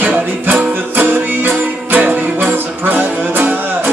caddy, packed the 38 caddy was a private eye.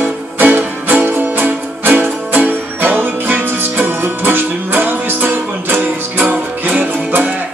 All the kids at school had pushed him round, he said one day he's gonna get him back.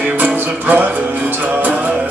He was a private eye.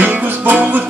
He was born with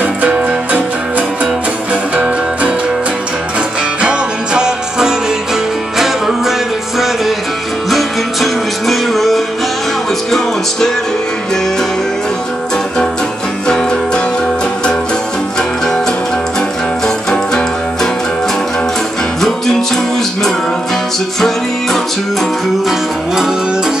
Looked into his mirror, said Freddy, you're too cool for words.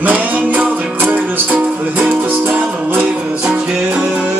Man, you're the greatest, the hippest and the latest, yeah.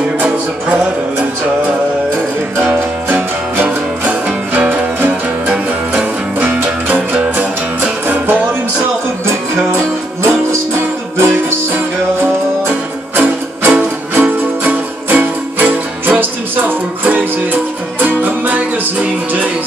He was a private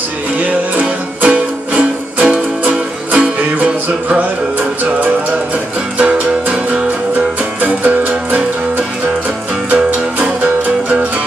He was a private eye.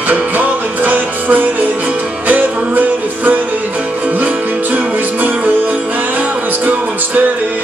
They Fat Freddy, Freddy. His mirror, now he's going steady,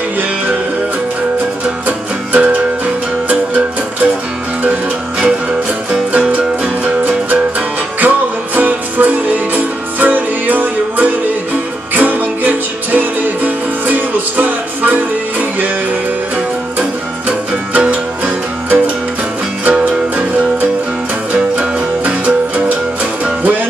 When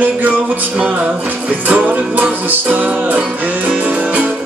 a girl would smile, they thought it was a style, yeah.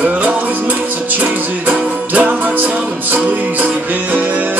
But always makes it cheesy, downright sound and sleazy, yeah.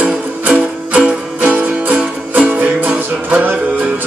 He was a private